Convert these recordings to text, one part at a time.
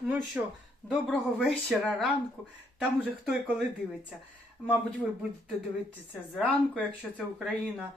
Ну що, доброго вечора, ранку. Там уже хто і коли дивиться. Мабуть, ви будете дивитися зранку, якщо це Україна,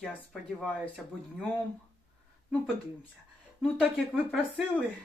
я сподіваюся, або днем. Ну, подивимося. Ну, так як ви просили,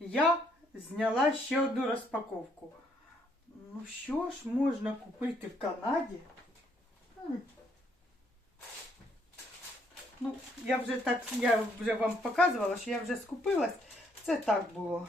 я зняла ще одну розпаковку. Ну, що ж можна купити в Канаді? Ну, я вже так, я вже вам показувала, що я вже скупилась. Це так було.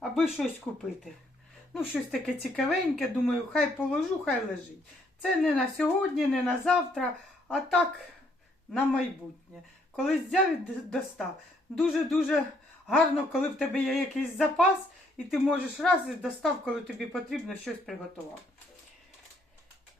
Аби щось купити. Ну, щось таке цікавеньке, думаю, хай положу, хай лежить. Це не на сьогодні, не на завтра, а так на майбутнє. Колись взяв і достав. Дуже-дуже гарно, коли в тебе є якийсь запас, і ти можеш раз і достав, коли тобі потрібно щось приготував.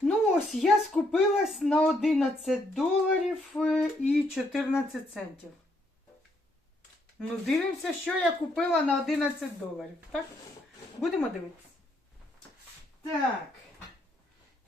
Ну, ось я скупилась на 11 доларів е, і 14 центів. Ну, дивимося, що я купила на 11 доларів. Так? Будемо дивитися. Так.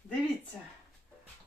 Дивіться.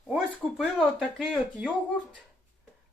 Ось купила отакий от йогурт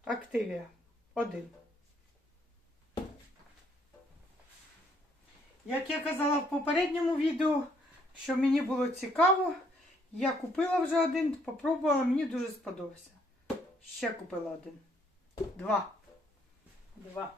Активія. Один. Як я казала в попередньому відео, що мені було цікаво, я купила вже один, попробувала, мені дуже сподобався. Ще купила один. Два. Два.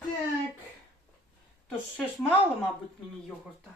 Так. То ще ж мало, мабуть, мені йогурта.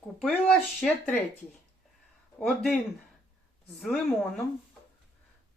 Купила ще третій. Один з лимоном.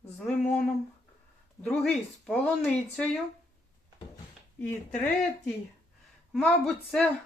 З лимоном. Другий з полуницею. І третій, мабуть, це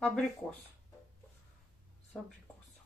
абрикос. З абрикосом.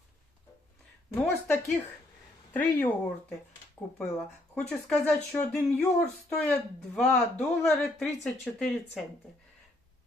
Ну, ось таких три йогурти купила. Хочу сказати, що один йогурт стоїть 2 долари 34 центи.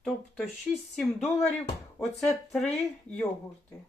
Тобто 6-7 доларів оце три йогурти.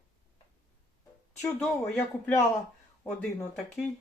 Чудово, я купляла один отакий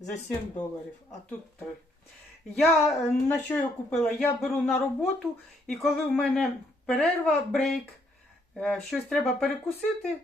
за 7 доларів, а тут три. Я на що я купила? Я беру на роботу, і коли в мене перерва, брейк, е, щось треба перекусити,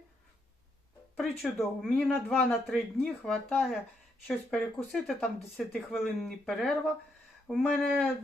причудово. Мені на 2-3 дні вистачає щось перекусити, там 10 хвилинні перерва. У мене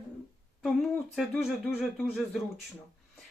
тому це дуже-дуже дуже зручно.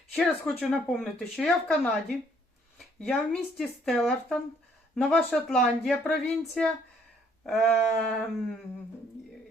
Ще раз хочу напомнити, що я в Канаді, я в місті Стеллартон, Нова Шотландія, провінція. Ем,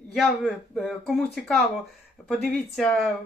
Я, е, кому цікаво, подивіться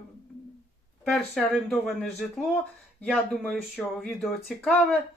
перше орендоване житло. Я думаю, що відео цікаве.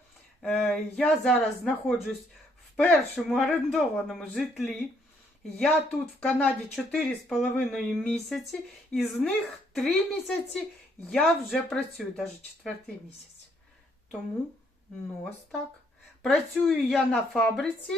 Е, Я зараз знаходжусь першому орендованому житлі. Я тут в Канаді 4,5 місяці, і з них 3 місяці я вже працюю, навіть четвертий місяць. Тому ну ось так. Працюю я на фабриці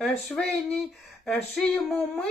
е, швейній, Е, шиємо ми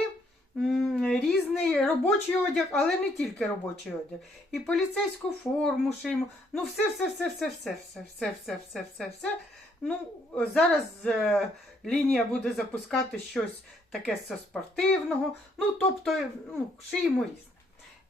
різний робочий одяг, але не тільки робочий одяг. І поліцейську форму шиємо. Ну, все, все, все, все, все, все, все, все, все, все, все. Ну, зараз е, лінія буде запускати щось таке зі спортивного. Ну, тобто, ну, шиємо різне.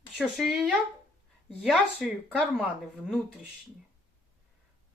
Що шию я? Я шию кармани внутрішні.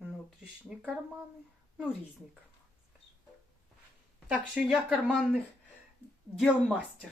Внутрішні кармани. Ну, різні кармани. скажімо. Так що я карманних діл мастер.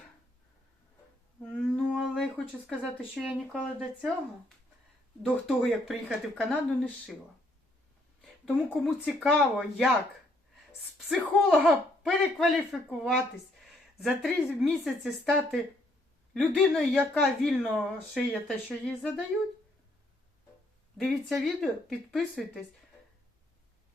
Ну, але хочу сказати, що я ніколи до цього, до того, як приїхати в Канаду, не шила. Тому кому цікаво, як з психолога перекваліфікуватись, за три місяці стати людиною, яка вільно шиє те, що їй задають. Дивіться відео, підписуйтесь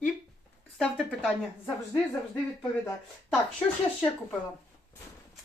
і ставте питання. Завжди, завжди відповідаю. Так, що ж я ще купила?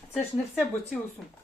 Це ж не все, бо цілу сумку.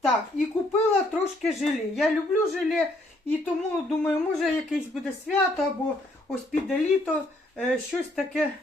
Так, і купила трошки желе. Я люблю желе, і тому думаю, може якесь буде свято або ось піде літо, е, щось таке,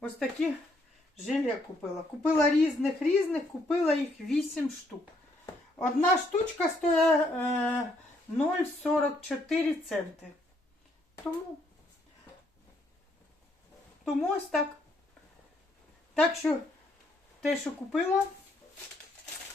ось такі желе купила. Купила різних різних, купила їх 8 штук. Одна штучка стоїть е, 0,44 центи. Тому, тому ось так. Так що те, що купила,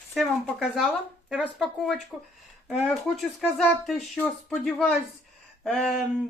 все вам показала розпаковочку. Е, хочу сказати, що сподіваюсь, е,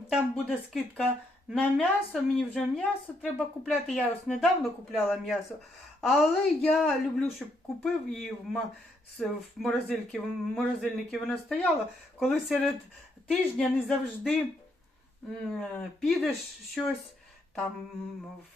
там буде скидка на м'ясо. Мені вже м'ясо треба купляти. Я ось недавно купляла м'ясо. Але я люблю, щоб купив і в, ма- в морозильнику воно стояло. Коли серед тижня не завжди підеш щось там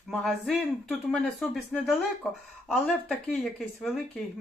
в магазин. Тут у мене Собіс недалеко, але в такий якийсь великий,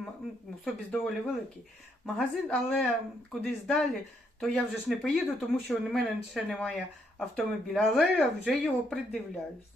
ну, Собіс доволі великий магазин, але кудись далі, то я вже ж не поїду, тому що у мене ще немає автомобіля. Але я вже його придивляюсь.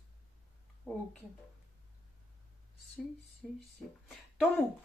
Луки. Сі, сі, сі. Тому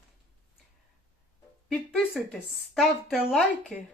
підписуйтесь, ставте лайки,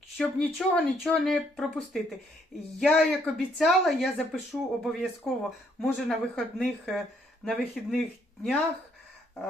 щоб нічого, нічого не пропустити. Я, як обіцяла, я запишу обов'язково, може на вихідних, е, на вихідних днях е,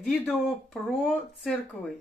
відео про церкви.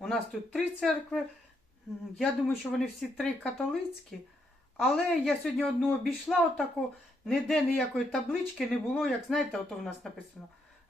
У нас тут три церкви. Я думаю, що вони всі три католицькі. Але я сьогодні одну обійшла, отаку, ніде ніякої таблички не було, як знаєте, ото в нас написано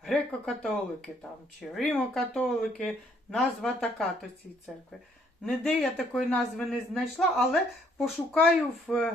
греко-католики там, чи римо-католики, назва така то цій церкви. Ніде я такої назви не знайшла, але пошукаю в,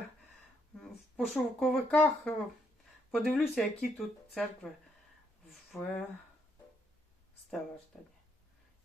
в пошуковиках, е, подивлюся, які тут церкви в Стелларстаді.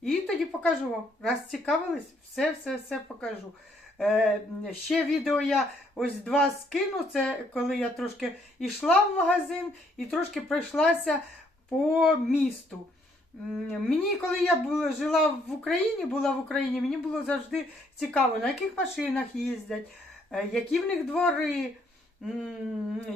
І тоді покажу вам. Раз цікавились, все, все, все покажу. Е, ще відео я ось два скину. Це коли я трошки йшла в магазин і трошки пройшлася по місту. Мені, коли я була, жила в Україні, була в Україні, мені було завжди цікаво, на яких машинах їздять, е, які в них двори,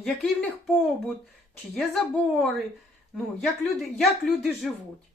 який в них побут, чи є забори, ну, як люди, як люди живуть.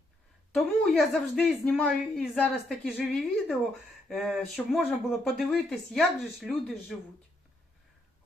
Тому я завжди знімаю і зараз такі живі відео, е, щоб можна було подивитись, як же ж люди живуть.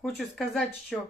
Хочу сказати, що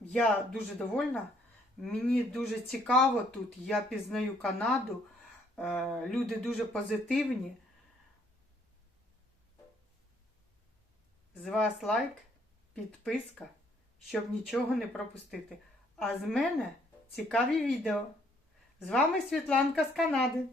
я дуже довольна. Мені дуже цікаво тут. Я пізнаю Канаду. Е, Люди дуже позитивні. З вас лайк, підписка, щоб нічого не пропустити. А з мене цікаві відео. З вами Світланка з Канади.